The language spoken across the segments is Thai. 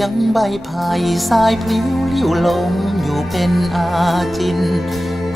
ยังใบไผ่สายพลิ้วลิ้วลงอยู่เป็นอาจิน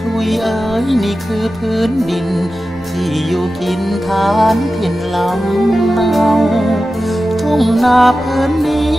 คลุยเอ๋ยนี่คือพื้นดิน ที่อยู่กินฐานเพียนลำเนาทุ่งนาพื้นนี้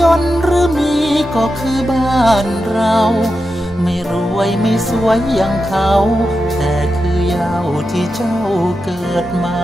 จนหรือมีก็คือบ้านเรา ไม่รวยไม่สวยอย่างเขา แต่คือยาวที่เจ้าเกิดมา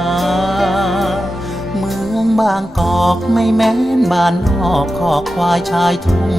เมืองบางกอก อกไม่แม้นบ้านนอกขอกควายชายทุ่ง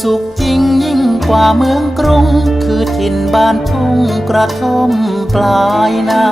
สุขจริงยิ่งกว่าเมืองกรุง คือถิ่นบ้านทุ่งกระท่อมปลายนา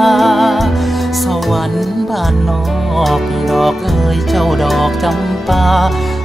สวรรค์บ้านนอกดอกเอ่ยเจ้าดอกจำปา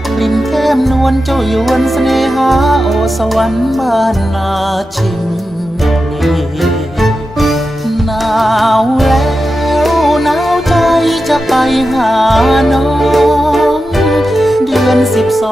กลิ่นแก้มนวลเจ้ายวนเสน่หาโอสวรรค์บ้านนาชิมนีหนาวแล้วหนาวใจจะไปหาน้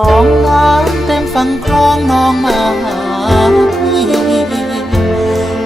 อนสิบสองน้ำเต็มฝั่งคลองน้องมาหาพี่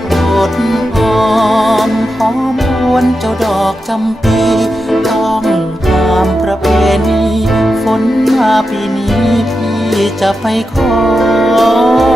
โอดออมหอมหวนเจ้าดอกจำปีต้องตามประเพณีฝนมาปีนี้พี่จะไปขอ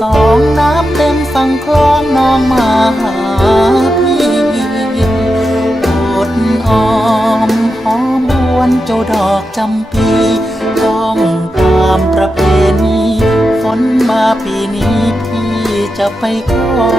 สองน้ำเต็มสั่งคลองน้องมาหาพี่อดออมหอมบวนเจ้าดอกจำปีต้องตามประเพณีฝนมาปีนี้พี่จะไปขอ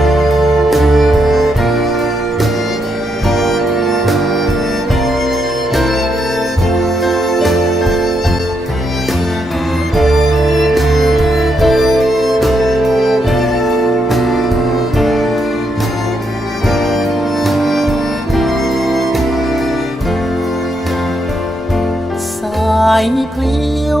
ายพลิ้ว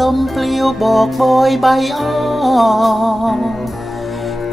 ลมปลิวบอกบอยใบอ้อ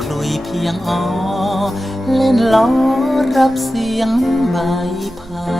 คลุยเพียงอ้อเล่นล้อรับเสียงใบไผ่